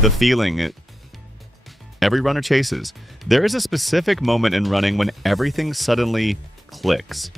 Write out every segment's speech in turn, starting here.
The feeling it every runner chases. There is a specific moment in running when everything suddenly clicks.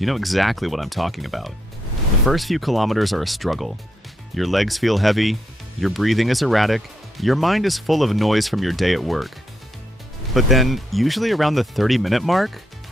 You know exactly what I'm talking about. The first few kilometers are a struggle. Your legs feel heavy, your breathing is erratic, your mind is full of noise from your day at work. But then, usually around the 30 minute mark,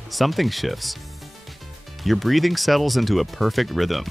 something shifts. Your breathing settles into a perfect rhythm.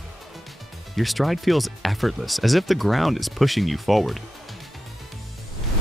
Your stride feels effortless, as if the ground is pushing you forward.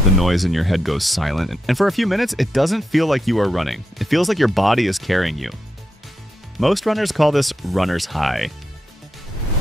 The noise in your head goes silent, and for a few minutes, it doesn't feel like you are running. It feels like your body is carrying you. Most runners call this runner's high.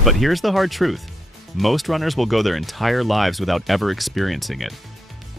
But here's the hard truth most runners will go their entire lives without ever experiencing it.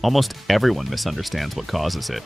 Almost everyone misunderstands what causes it.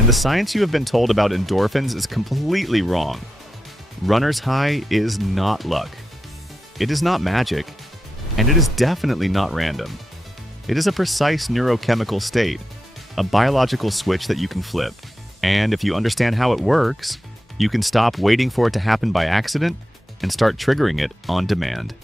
And the science you have been told about endorphins is completely wrong. Runner's high is not luck. It is not magic, and it is definitely not random. It is a precise neurochemical state, a biological switch that you can flip. And if you understand how it works, you can stop waiting for it to happen by accident and start triggering it on demand.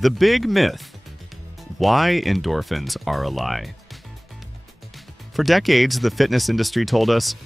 The big myth why endorphins are a lie. For decades, the fitness industry told us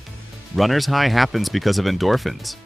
runner's high happens because of endorphins.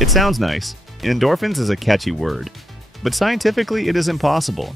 It sounds nice. Endorphins is a catchy word, but scientifically, it is impossible.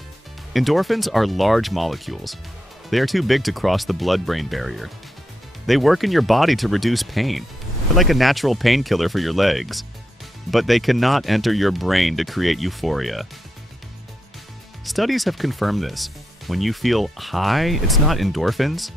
Endorphins are large molecules. They are too big to cross the blood brain barrier. They work in your body to reduce pain. Like a natural painkiller for your legs. But they cannot enter your brain to create euphoria. Studies have confirmed this. When you feel high, it's not endorphins.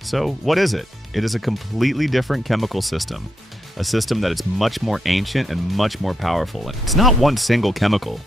So, what is it? It is a completely different chemical system, a system that is much more ancient and much more powerful. It's not one single chemical.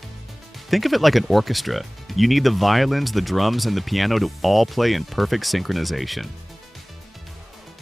Think of it like an orchestra. You need the violins, the drums, and the piano to all play in perfect synchronization.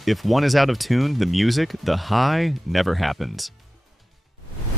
If one is out of tune, the music, the high, never happens.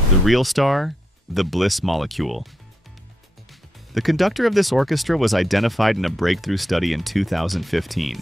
The real star, the bliss molecule. The conductor of this orchestra was identified in a breakthrough study in 2015.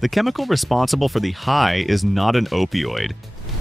The chemical responsible for the high is not an opioid,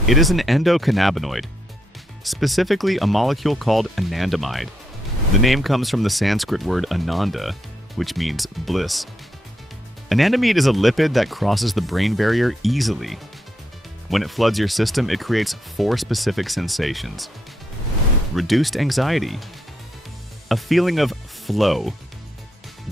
it is an endocannabinoid, specifically a molecule called anandamide. The name comes from the Sanskrit word ananda, which means bliss. Anandamide is a lipid that crosses the brain barrier easily. When it floods your system, it creates four specific sensations reduced anxiety, a feeling of flow,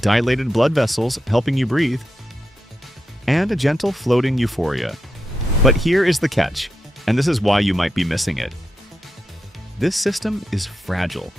dilated blood vessels helping you breathe, and a gentle floating euphoria. But here is the catch, and this is why you might be missing it. This system is fragile.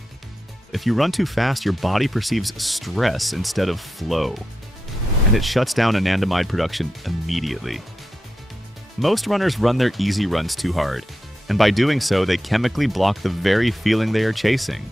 If you run too fast, your body perceives stress instead of flow, and it shuts down anandamide production immediately. Most runners run their easy runs too hard, and by doing so, they chemically block the very feeling they are chasing.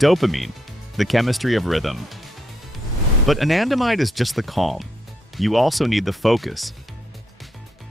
Dopamine, the chemistry of rhythm. But anandamide is just the calm. You also need the focus.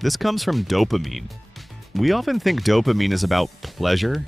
This comes from dopamine. We often think dopamine is about pleasure.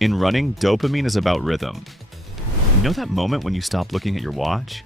In running, dopamine is about rhythm. You know that moment when you stop looking at your watch?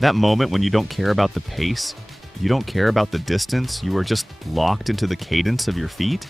That moment when you don't care about the pace? You don't care about the distance? You are just locked into the cadence of your feet?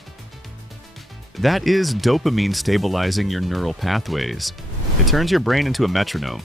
That is dopamine stabilizing your neural pathways. It turns your brain into a metronome.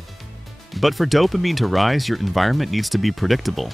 But for dopamine to rise, your environment needs to be predictable.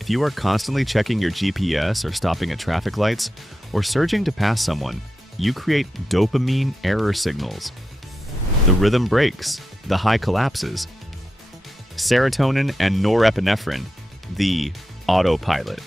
If you are constantly checking your GPS or stopping at traffic lights or surging to pass someone, you create dopamine error signals. The rhythm breaks, the high collapses. Serotonin and norepinephrine, the autopilot.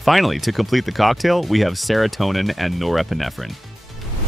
Finally, to complete the cocktail, we have serotonin and norepinephrine.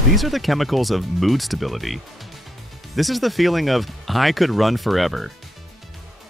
These are the chemicals of mood stability. This is the feeling of, I could run forever.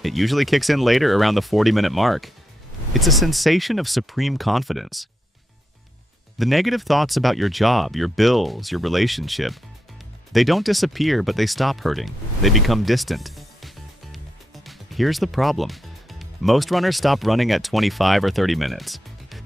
It usually kicks in later around the 40 minute mark. It's a sensation of supreme confidence. The negative thoughts about your job, your bills, your relationship, they don't disappear, but they stop hurting. They become distant. Here's the problem most runners stop running at 25 or 30 minutes.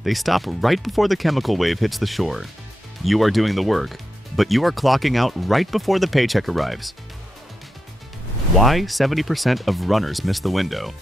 They stop right before the chemical wave hits the shore. You are doing the work, but you are clocking out right before the paycheck arrives. Why 70% of runners miss the window?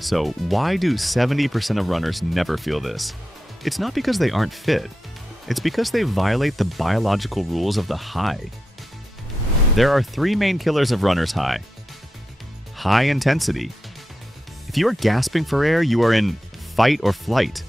So, why do 70% of runners never feel this? It's not because they aren't fit, it's because they violate the biological rules of the high. There are three main killers of runner's high. High intensity. If you are gasping for air, you are in fight or flight.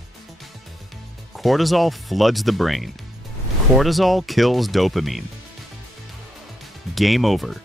Cortisol floods the brain. Cortisol kills dopamine. Game over.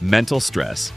Mental stress.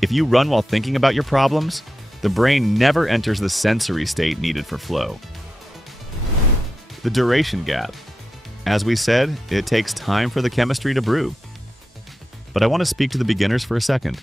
If you run while thinking about your problems, the brain never enters the sensory state needed for flow. The duration gap. As we said, it takes time for the chemistry to brew. But I want to speak to the beginners for a second.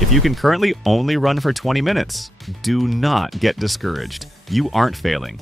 If you can currently only run for 20 minutes, do not get discouraged. You aren't failing.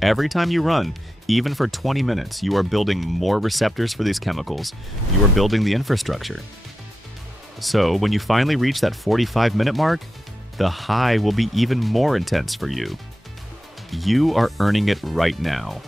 Every time you run, even for 20 minutes, you are building more receptors for these chemicals. You are building the infrastructure. So, when you finally reach that 45 minute mark, the high will be even more intense for you. You are earning it right now.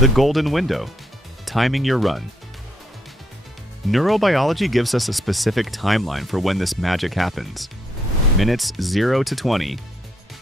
The golden window timing your run. Neurobiology gives us a specific timeline for when this magic happens. Minutes 0 to 20.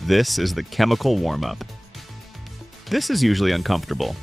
This is the chemical warm up. This is usually uncomfortable.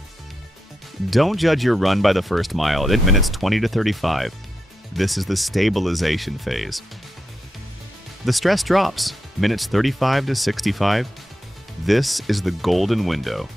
Don't judge your run by the first mile at minutes 20 to 35. This is the stabilization phase. The stress drops, minutes 35 to 65. This is the golden window.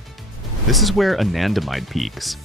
This is where anandamide peaks.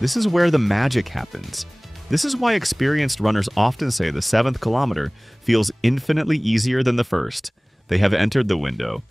This is where the magic happens. This is why experienced runners often say the seventh kilometer feels infinitely easier than the first. They have entered the window.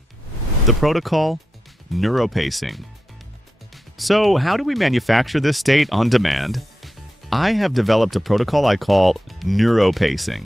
The protocol neuropacing. So, how do we manufacture this state on demand? I have developed a protocol I call neuropacing.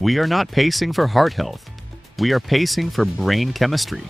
We are not pacing for heart health, we are pacing for brain chemistry.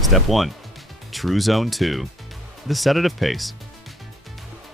Step 1 True Zone 2 The sedative pace.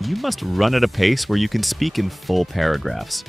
You must run at a pace where you can speak in full paragraphs.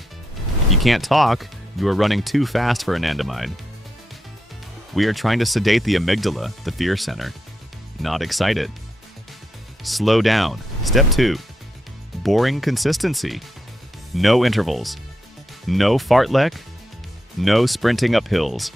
If you can't talk, you are running too fast for anandamide. We are trying to sedate the amygdala, the fear center. Not excited. Slow down. Step 2. Boring consistency. No intervals. No fartlek. No sprinting up hills.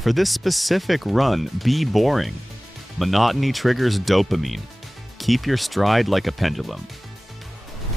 For this specific run, be boring. Monotony triggers dopamine. Keep your stride like a pendulum.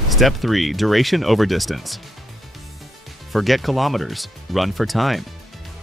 Step 3. Duration over distance. Forget kilometers. Run for time.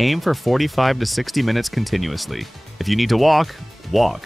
Aim for 45 to 60 minutes continuously. If you need to walk, walk.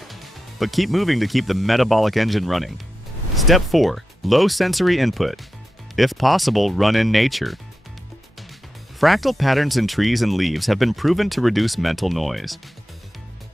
But keep moving to keep the metabolic engine running. Step 4 Low sensory input. If possible, run in nature. Fractal patterns in trees and leaves have been proven to reduce mental noise.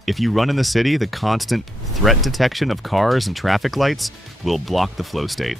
If you run in the city, the constant threat detection of cars and traffic lights will block the flow state.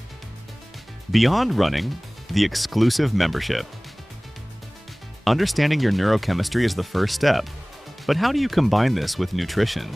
Beyond running, the exclusive membership. Understanding your neurochemistry is the first step, but how do you combine this with nutrition?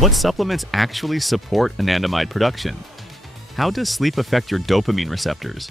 What supplements actually support anandamide production? How does sleep affect your dopamine receptors?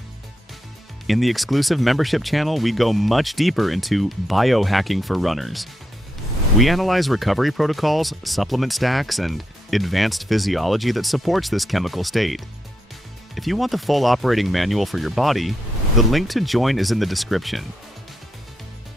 In the exclusive membership channel, we go much deeper into biohacking for runners. We analyze recovery protocols, supplement stacks, and advanced physiology that supports this chemical state. If you want the full operating manual for your body, the link to join is in the description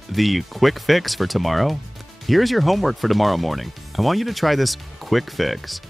the quick fix for tomorrow. Here's your homework for tomorrow morning. I want you to try this quick fix.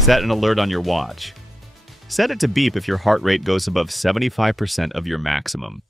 Set an alert on your watch. Set it to beep if your heart rate goes above 75% of your maximum.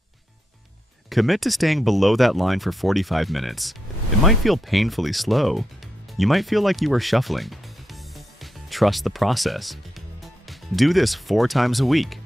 Commit to staying below that line for 45 minutes. It might feel painfully slow. You might feel like you are shuffling. Trust the process. Do this four times a week.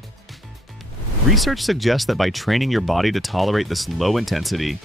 Research suggests that by training your body to tolerate this low intensity,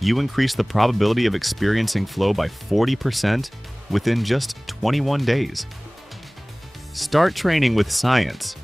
you increase the probability of experiencing flow by 40% within just 21 days. Start training with science.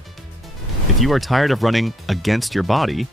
If you are tired of running against your body,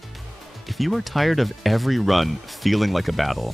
if you are tired of every run feeling like a battle,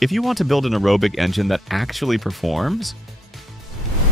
if you want to build an aerobic engine that actually performs,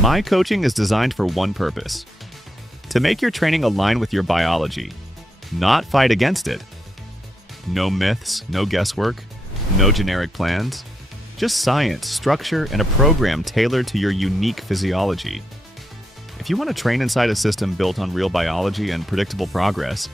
my coaching is designed for one purpose to make your training align with your biology, not fight against it. No myths, no guesswork, no generic plans, just science, structure, and a program tailored to your unique physiology. If you want to train inside a system built on real biology and predictable progress,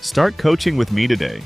start coaching with me today.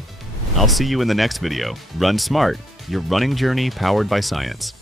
I'll see you in the next video. Run smart, your running journey powered by science.